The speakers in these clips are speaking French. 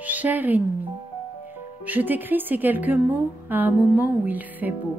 Cher ennemi, je t'écris ces quelques mots à un moment où il fait beau.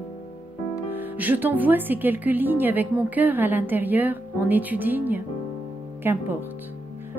Je t'envoie ces quelques lignes avec mon cœur à l'intérieur en étudigne. Qu'importe,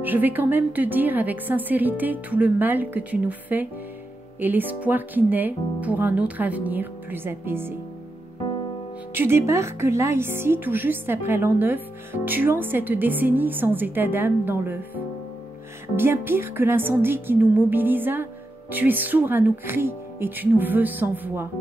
je vais quand même te dire avec sincérité tout le mal que tu nous fais et l'espoir qui naît pour un autre avenir plus apaisé. Tu débarques là, ici, tout juste après l'an neuf, tuant cette décennie sans état d'âme dans l'œuf. Bien pire que l'incendie qui nous mobilisa, tu es sourd à nos cris et tu nous veux sans voix.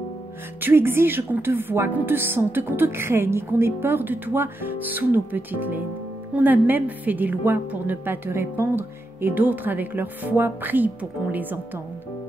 Tu exiges qu'on te voie, qu'on te sente, qu'on te craigne et qu'on ait peur de toi sous nos petites laines. On a même fait des lois pour ne pas te répandre et d'autres avec leur foi prient pour qu'on les entende.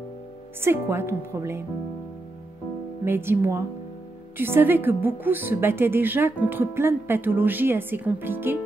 C'est quoi ton problème? Mais dis-moi, tu savais que beaucoup se battaient déjà contre plein de pathologies assez compliquées?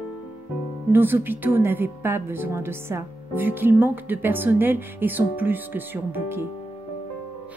Nos hôpitaux n'avaient pas besoin de ça vu qu'ils manquent de personnel et sont plus que surbookés.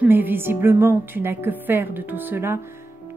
Mais visiblement, tu n'as que faire de tout cela.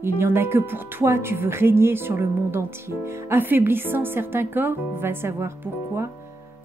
Il n'y en a que pour toi, tu veux régner sur le monde entier, affaiblissant certains corps, va savoir pourquoi,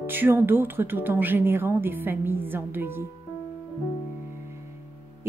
tuant d'autres tout en générant des familles endeuillées.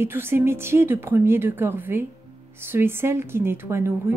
Et tous ces métiers de premier de corvée, ceux et celles qui nettoient nos rues,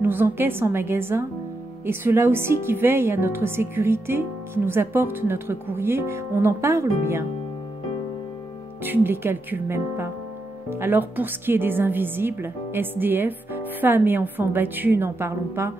nous encaissent en magasin, et ceux-là aussi qui veillent à notre sécurité, qui nous apportent notre courrier, on en parle bien? Tu ne les calcules même pas. Alors pour ce qui est des invisibles, SDF, femmes et enfants battus, n'en parlons pas,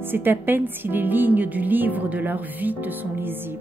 c'est à peine si les lignes du livre de leur vie te sont lisibles.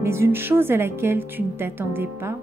Mais une chose à laquelle tu ne t'attendais pas,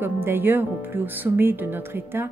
comme d'ailleurs au plus haut sommet de notre État,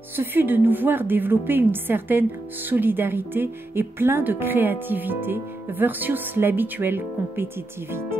ce fut de nous voir développer une certaine solidarité et plein de créativité versus l'habituelle compétitivité.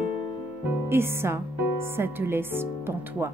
Et ça, ça te laisse pantois.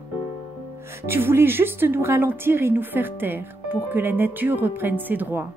Tu voulais juste nous ralentir et nous faire taire pour que la nature reprenne ses droits.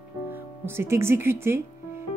On s'est exécuté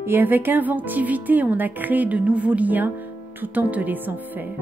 et avec inventivité on a créé de nouveaux liens tout en te laissant faire.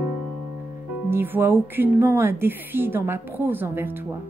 N'y vois aucunement un défi dans ma prose envers toi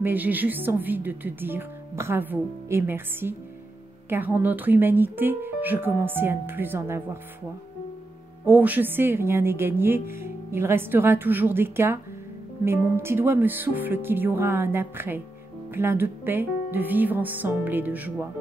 mais j'ai juste envie de te dire bravo et merci, car en notre humanité, je commençais à ne plus en avoir foi. Oh, je sais, rien n'est gagné, il restera toujours des cas, mais mon petit doigt me souffle qu'il y aura un après, plein de paix, de vivre ensemble et de joie.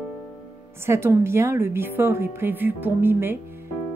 Ça tombe bien, le bifort est prévu pour mi-mai,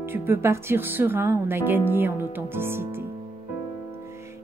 tu peux partir serein, on a gagné en authenticité.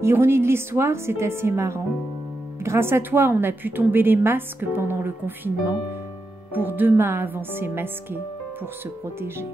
Ironie de l'histoire, c'est assez marrant, Grâce à toi, on a pu tomber les masques pendant le confinement pour demain avancer masqués pour se protéger.